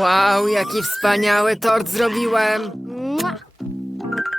Wow, jaki wspaniały tort zrobiłem.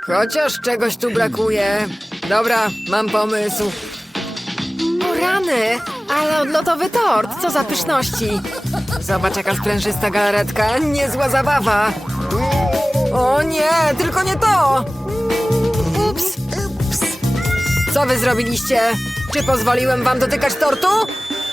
Chociaż czegoś tu brakuje. Dobra, mam pomysł. O rany, ale odlotowy tort, co za pyszności. Zobacz jaka sprężysta galaretka, niezła zabawa. O nie, tylko nie to. Ups. Co wy zrobiliście? Czy pozwoliłem wam dotykać tortu?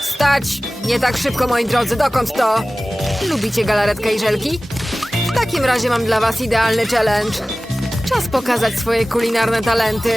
Stać! Nie tak szybko, moi drodzy, dokąd to? Lubicie galaretkę i żelki? W takim razie mam dla was idealny challenge. Czas pokazać swoje kulinarne talenty.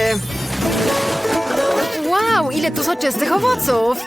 Wow, ile tu soczystych owoców!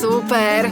Super!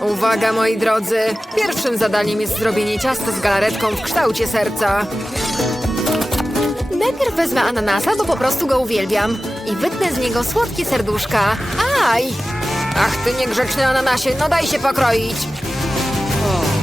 Uwaga, moi drodzy! Pierwszym zadaniem jest zrobienie ciasta z galaretką w kształcie serca. Najpierw wezmę ananasa, bo po prostu go uwielbiam. I wytnę z niego słodkie serduszka. Aj! Ach, ty niegrzeczny ananasie, no daj się pokroić.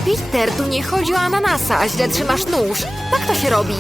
Peter, tu nie chodzi o ananasa, a źle trzymasz nóż. Tak to się robi.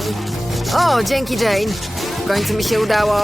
O, dzięki Jane. W końcu mi się udało.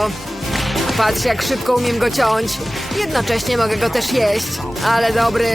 Patrz, jak szybko umiem go ciąć. Jednocześnie mogę go też jeść. Ale dobry.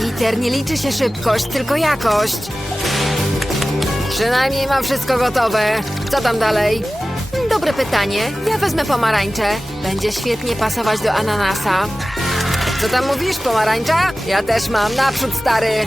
Peter, nie liczy się szybkość, tylko jakość. Przynajmniej mam wszystko gotowe. Co tam dalej? Dobre pytanie. Ja wezmę pomarańcze. Będzie świetnie pasować do ananasa. Co tam mówisz, pomarańcza? Ja też mam. Naprzód, stary.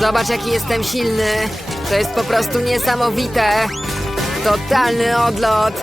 Zobacz, jaki jestem silny. To jest po prostu niesamowite. Totalny odlot.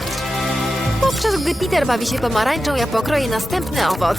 Podczas gdy Peter bawi się pomarańczą, ja pokroję następny owoc.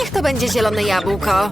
Niech to będzie zielone jabłko.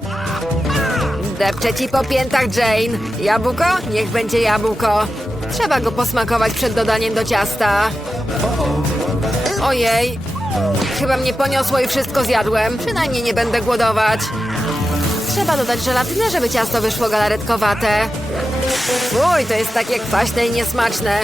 Depczę ci po piętach, Jane. Jabłko? Niech będzie jabłko. Trzeba go posmakować przed dodaniem do ciasta. Ojej. Chyba mnie poniosło i wszystko zjadłem. Przynajmniej nie będę głodować. Trzeba dodać żelatynę, żeby ciasto wyszło galaretkowate. Uj, to jest takie kwaśne i niesmaczne.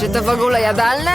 Czy to w ogóle jadalne?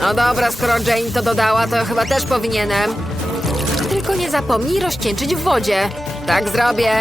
No dobra, skoro Jane to dodała, to chyba też powinienem. Tylko nie zapomnij rozcieńczyć w wodzie. Tak zrobię.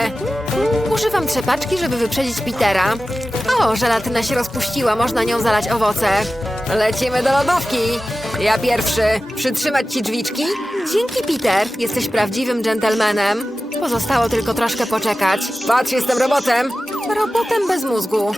Używam trzepaczki, żeby wyprzedzić Petera. O, żelatyna się rozpuściła, można nią zalać owoce. Lecimy do lodówki. Ja pierwszy. Przytrzymać ci drzwiczki? Dzięki, Peter. Jesteś prawdziwym dżentelmenem. Pozostało tylko troszkę poczekać. Patrz, jestem robotem. Robotem bez mózgu.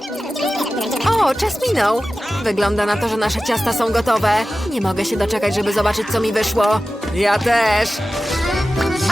O, czas minął. Wygląda na to, że nasze ciasta są gotowe. Nie mogę się doczekać, żeby zobaczyć, co mi wyszło. Ja też.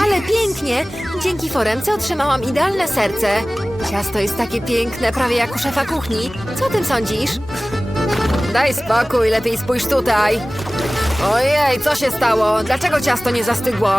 Ale pięknie! Dzięki foremce otrzymałam idealne serce. Ciasto jest takie piękne, prawie jak u szefa kuchni. Co o tym sądzisz? Daj spokój, lepiej spójrz tutaj. Ojej, co się stało? Dlaczego ciasto nie zastygło?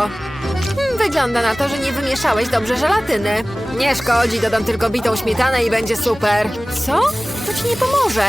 Wygląda na to, że nie wymieszałeś dobrze żelatyny. Nie szkodzi, dodam tylko bitą śmietanę i będzie super. Co? To ci nie pomoże.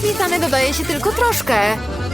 Śmietany dodaje się tylko troszkę.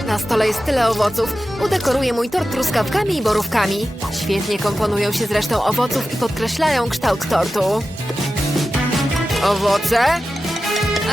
Na stole jest tyle owoców. Udekoruję mój tort truskawkami i borówkami. Świetnie komponują się z resztą owoców i podkreślają kształt tortu. Owoce?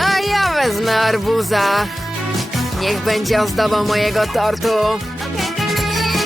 A ja wezmę arbuza. Niech będzie ozdobą mojego tortu.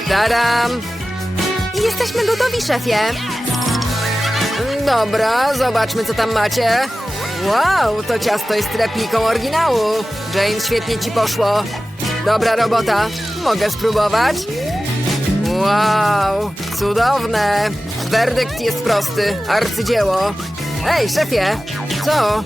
Taram! Jesteśmy gotowi, szefie. Dobra, zobaczmy, co tam macie. Wow, to ciasto jest repliką oryginału. Jane, świetnie ci poszło. Dobra robota. Mogę spróbować? Wow, cudowne. Werdykt jest prosty. Arcydzieło. Ej, szefie! Co?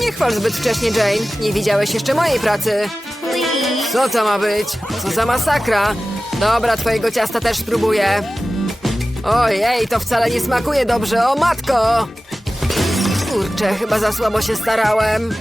Nie chwal zbyt wcześnie, Jane. Nie widziałeś jeszcze mojej pracy. Co to ma być? Co za masakra? Dobra, twojego ciasta też spróbuję. Ojej, to wcale nie smakuje dobrze, o matko! Kurczę, chyba za słabo się starałem.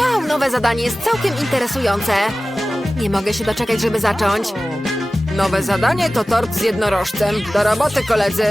Wow, nowe zadanie jest całkiem interesujące. Nie mogę się doczekać, żeby zacząć. Nowe zadanie to tort z jednorożcem. Do roboty, koledzy.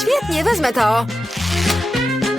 Świetnie, wezmę to.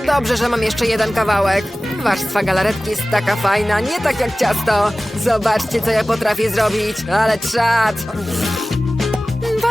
Dobrze, że mam jeszcze jeden kawałek. Warstwa galaretki jest taka fajna, nie tak jak ciasto. Zobaczcie, co ja potrafię zrobić. Ale trzat.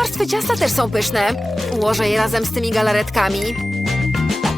Warstwy ciasta też są pyszne. Ułożę je razem z tymi galaretkami.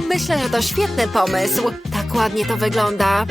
Myślę, że to świetny pomysł. Tak ładnie to wygląda.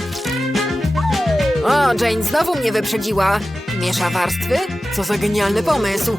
O, Jane znowu mnie wyprzedziła. Miesza warstwy? Co za genialny pomysł.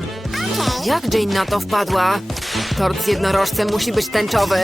Jak Jane na to wpadła? Tort z jednorożcem musi być tęczowy.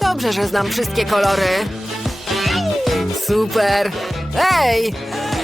Dobrze, że znam wszystkie kolory. Super. Ej!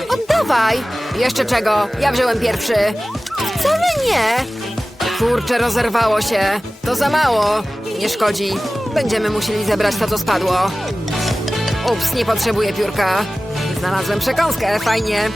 Oddawaj! Jeszcze czego? Ja wziąłem pierwszy. Wcale nie. Kurczę, rozerwało się. To za mało. Nie szkodzi. Będziemy musieli zebrać to, co spadło. Ups, nie potrzebuję piórka. Znalazłem przekąskę, fajnie.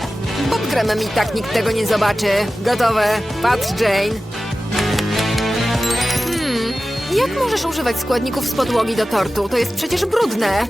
Pod kremem i tak nikt tego nie zobaczy. Gotowe. Patrz, Jane. Hmm, jak możesz używać składników z podłogi do tortu? To jest przecież brudne.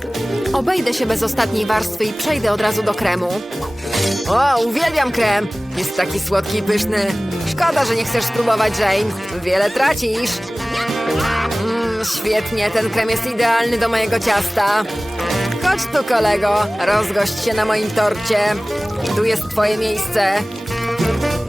Obejdę się bez ostatniej warstwy i przejdę od razu do kremu. O, uwielbiam krem. Jest taki słodki i pyszny. Szkoda, że nie chcesz spróbować, Jane. Wiele tracisz. Mm, świetnie, ten krem jest idealny do mojego ciasta. Chodź tu, kolego. Rozgość się na moim torcie. Tu jest twoje miejsce.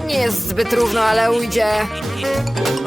Nie jest zbyt równo, ale ujdzie.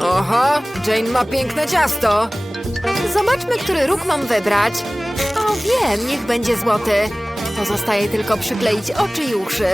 Oho, Jane ma piękne ciasto. Zobaczmy, który róg mam wybrać. O, wiem, niech będzie złoty. Pozostaje tylko przykleić oczy i uszy.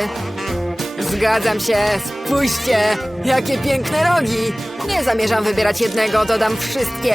Zgadzam się, spójrzcie, jakie piękne rogi. Nie zamierzam wybierać jednego, dodam wszystkie.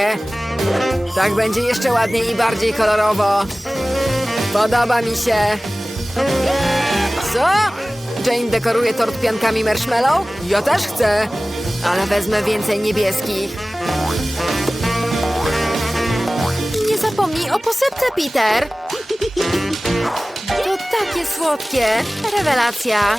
Tak będzie jeszcze ładniej i bardziej kolorowo. Podoba mi się. Co? Jane dekoruje tort piankami marshmallow? Ja też chcę. Ale wezmę więcej niebieskich. Nie zapomnij o posypce, Peter. To takie słodkie. Rewelacja.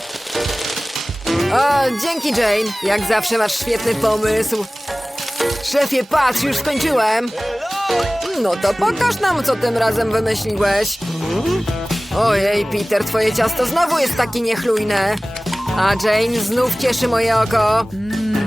O, dzięki, Jane. Jak zawsze masz świetny pomysł. Szefie, patrz, już skończyłem. No to pokaż nam, co tym razem wymyśliłeś. Ojej, Peter, twoje ciasto znowu jest takie niechlujne. A Jane znów cieszy moje oko.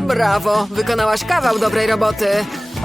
Brawo, wykonałaś kawał dobrej roboty.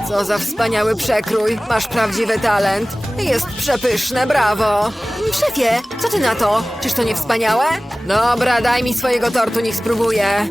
Co za wspaniały przekrój, masz prawdziwy talent. Jest przepyszne, brawo. Szefie, co ty na to? Czyż to nie wspaniałe? Dobra, daj mi swojego tortu, niech spróbuję.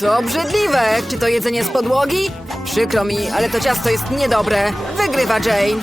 Co obrzydliwe! Czy to jedzenie z podłogi? Przykro mi, ale to ciasto jest niedobre. Wygrywa Jane.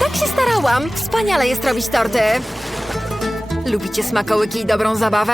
Tak się starałam. Wspaniale jest robić torty. Lubicie smakołyki i dobrą zabawę?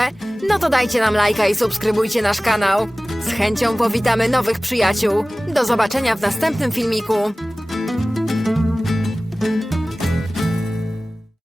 No to dajcie nam lajka i subskrybujcie nasz kanał. Z chęcią powitamy nowych przyjaciół. Do zobaczenia w następnym filmiku.